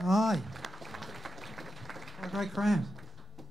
Hi. What a great crowd.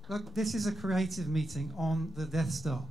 Look, this is a creative meeting on the Death Star.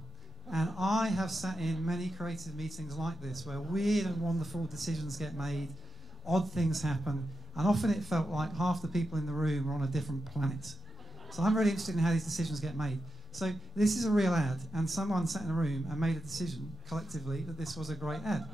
And I have sat in many creative meetings like this where weird and wonderful decisions get made, odd things happen, and often it felt like half the people in the room were on a different planet. So I'm really interested in how these decisions get made. So this is a real ad, and someone sat in a room and made a decision collectively that this was a great ad.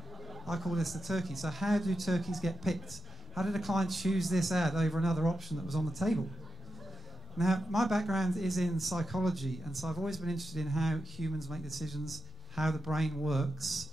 I call this the turkey. So how do turkeys get picked? How did a client choose this ad over another option that was on the table? Now, my background is in psychology, and so I've always been interested in how humans make decisions, how the brain works.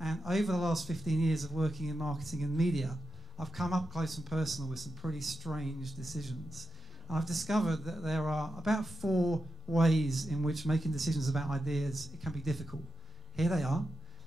And over the last 15 years of working in marketing and media, I've come up close and personal with some pretty strange decisions. I've discovered that there are about four ways in which making decisions about ideas it can be difficult. Here they are.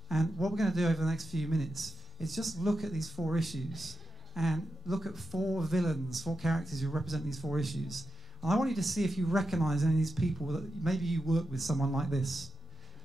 And what we're going to do over the next few minutes is just look at these four issues and look at four villains, four characters who represent these four issues. And I want you to see if you recognize any of these people that maybe you work with someone like this.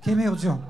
Kim Il Jong.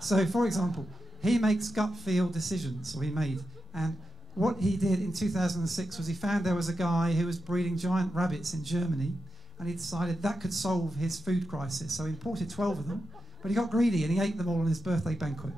So, for example, he makes gut feel decisions, or he made. And what he did in 2006 was he found there was a guy who was breeding giant rabbits in Germany, and he decided that could solve his food crisis. So he imported 12 of them, but he got greedy and he ate them all on his birthday banquet.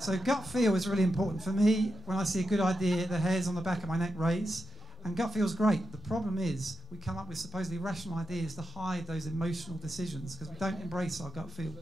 So gut feel is really important. For me, when I see a good idea, the hairs on the back of my neck raise. And gut feels great. The problem is we come up with supposedly rational ideas to hide those emotional decisions because we don't embrace our gut feel.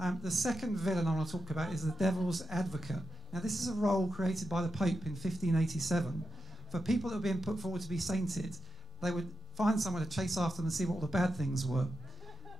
Um, the second villain I want to talk about is the devil's advocate. Now, this is a role created by the Pope in 1587. For people that were being put forward to be sainted, they would find someone to chase after them and see what all the bad things were.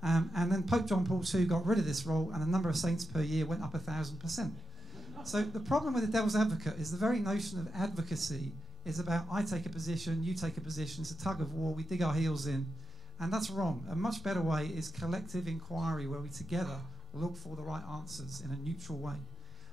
Um, and then Pope John Paul II got rid of this role, and the number of saints per year went up a thousand percent. So the problem with the devil's advocate is the very notion of advocacy is about I take a position, you take a position. It's a tug of war. We dig our heels in, and that's wrong. A much better way is collective inquiry, where we together look for the right answers in a neutral way.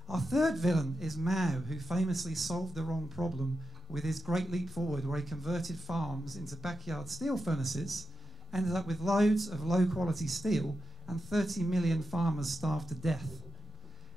Our third villain is Mao, who famously solved the wrong problem with his great leap forward, where he converted farms into backyard steel furnaces ended up with loads of low quality steel and 30 million farmers starved to death.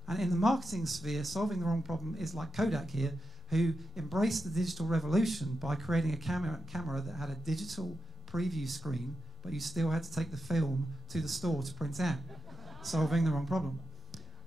And in the marketing sphere, solving the wrong problem is like Kodak here, who embraced the digital revolution by creating a camera, camera that had a digital preview screen, but you still had to take the film to the store to print out, solving the wrong problem.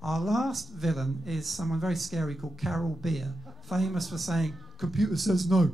Our last villain is someone very scary called Carol Beer, famous for saying, Computer says no.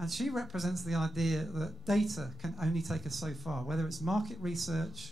And she represents the idea that data can only take us so far, whether it's market research,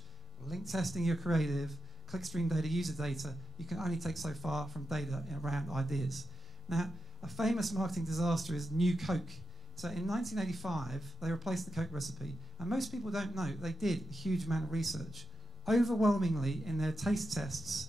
link testing your creative, clickstream data, user data, you can only take so far from data around ideas. Now, a famous marketing disaster is New Coke. So in 1985, they replaced the Coke recipe. And most people don't know, they did a huge amount of research. Overwhelmingly, in their taste tests,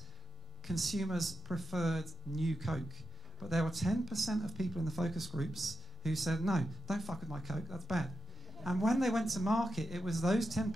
consumers preferred New Coke. But there were 10% of people in the focus groups who said, no, don't fuck with my Coke, that's bad. And when they went to market, it was those 10%.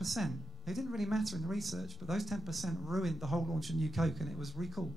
It didn't really matter in the research, but those 10% ruined the whole launch of New Coke and it was recalled.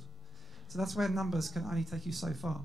So that's where numbers can only take you so far.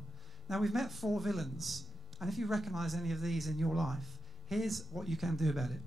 Now, we've met four villains, and if you recognize any of these in your life, here's what you can do about it.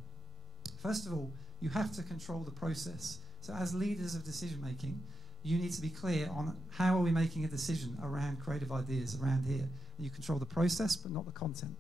First of all, you have to control the process. So, as leaders of decision making, you need to be clear on how are we making a decision around creative ideas around here. You control the process, but not the content.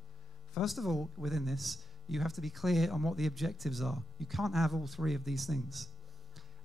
First of all, within this, you have to be clear on what the objectives are. You can't have all three of these things.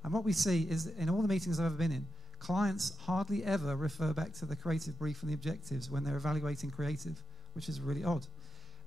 And what we see is in all the meetings I've ever been in, clients hardly ever refer back to the creative brief and the objectives when they're evaluating creative, which is really odd.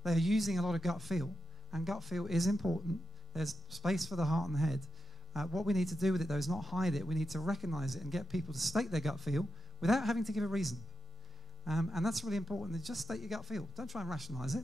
They're using a lot of gut feel, and gut feel is important. There's space for the heart and the head. Uh, what we need to do with it, though, is not hide it. We need to recognize it and get people to state their gut feel without having to give a reason. Um, and that's really important. Just state your gut feel. Don't try and rationalize it.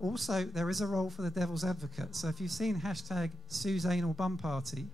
Also, there is a role for the devil's advocate. So if you've seen hashtag Susan Album Party,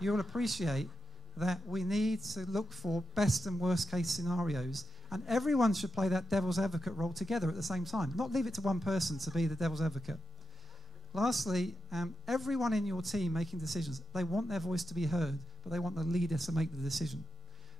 you'll appreciate that we need to look for best and worst case scenarios. And everyone should play that devil's advocate role together at the same time, not leave it to one person to be the devil's advocate. Lastly, um, everyone in your team making decisions, they want their voice to be heard, but they want the leader to make the decision.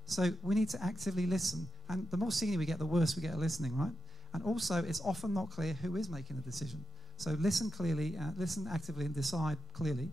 So we need to actively listen. And the more senior we get, the worse we get at listening, right? And also, it's often not clear who is making the decision. So listen clearly, uh, listen actively, and decide clearly.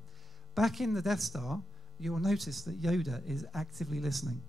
Back in the Death Star, you will notice that Yoda is actively listening.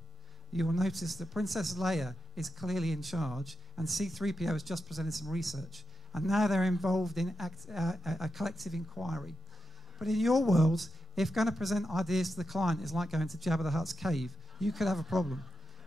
You will notice that Princess Leia is clearly in charge, and C3PO has just presented some research. And now they're involved in act, uh, a collective inquiry. But in your world, if going to present ideas to the client is like going to Jabba the Hutt's cave, you could have a problem.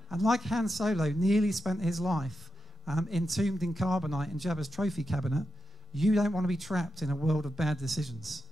And like Han Solo nearly spent his life um, entombed in carbonite in Jabba's trophy cabinet, you don't want to be trapped in a world of bad decisions.